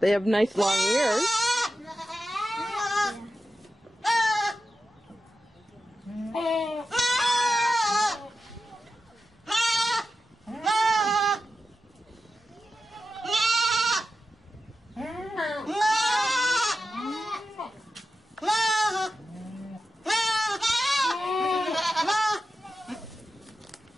They have nice long ears.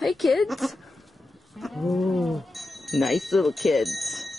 Hey kids. Ooh, nice little kids.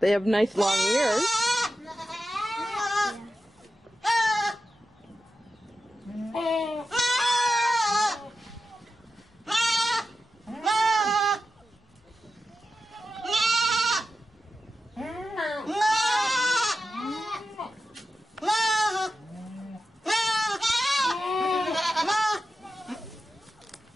They have nice long ears.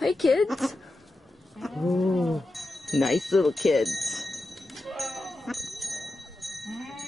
Hey kids. Ooh, nice little kids. Mm-hmm.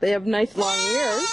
They have nice long ears.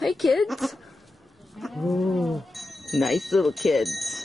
Hey kids. Ooh, nice little kids.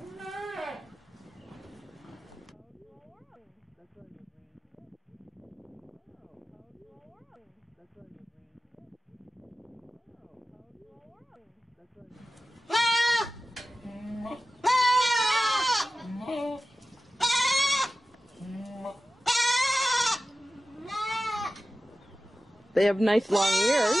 They have nice long ears.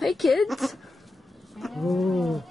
Hey kids. Ooh,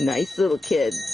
nice little kids.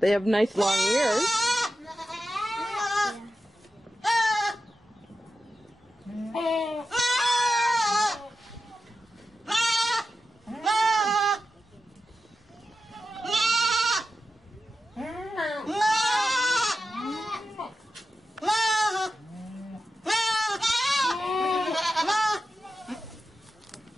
They have nice long ears.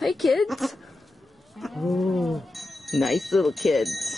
Hey kids. Ooh, nice little kids.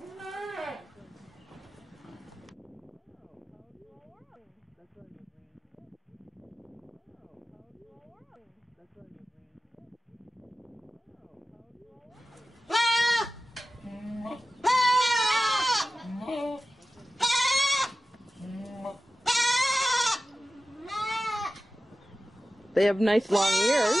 They have nice long ears.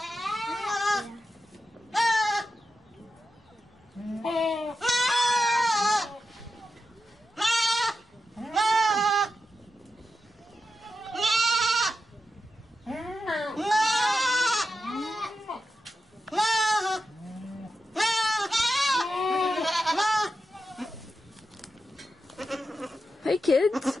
Hey, kids.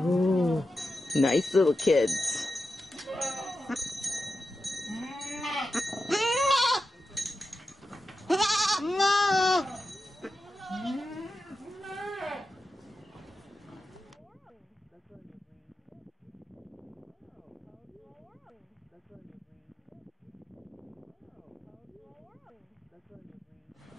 Ooh, nice little kids.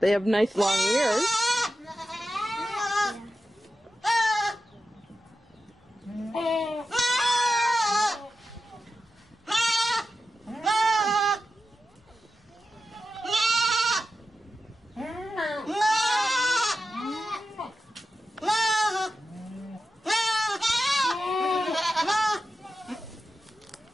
They have nice long ears.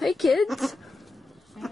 Hey, kids.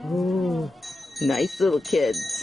Ooh, nice little kids.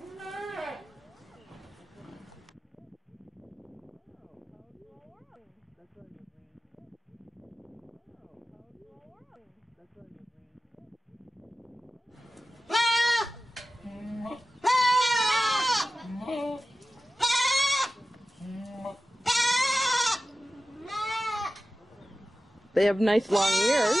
They have nice long ears.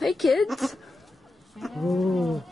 Hey, kids. Ooh,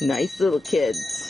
nice little kids.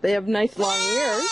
They have nice long ears.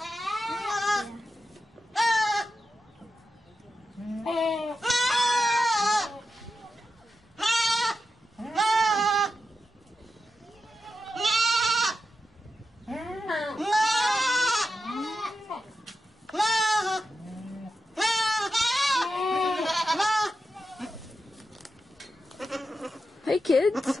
Hey, kids.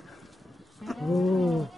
Ooh,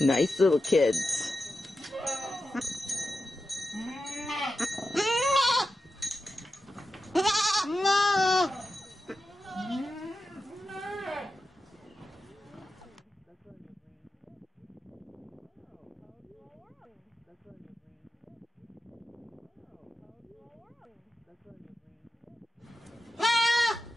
nice little kids.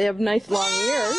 They have nice long ears.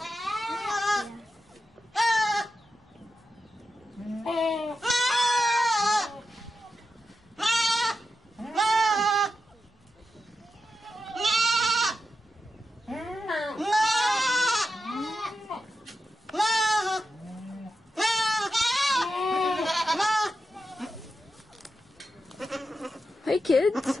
Hey, kids.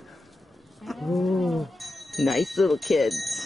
Ooh, nice little kids.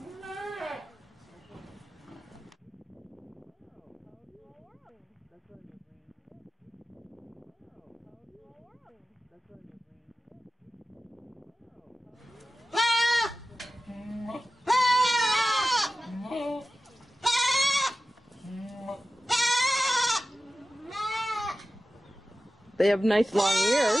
They have nice long ears.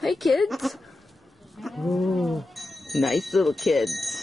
Hey kids. Ooh, nice little kids.